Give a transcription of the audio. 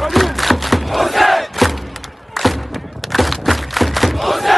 Osez Osez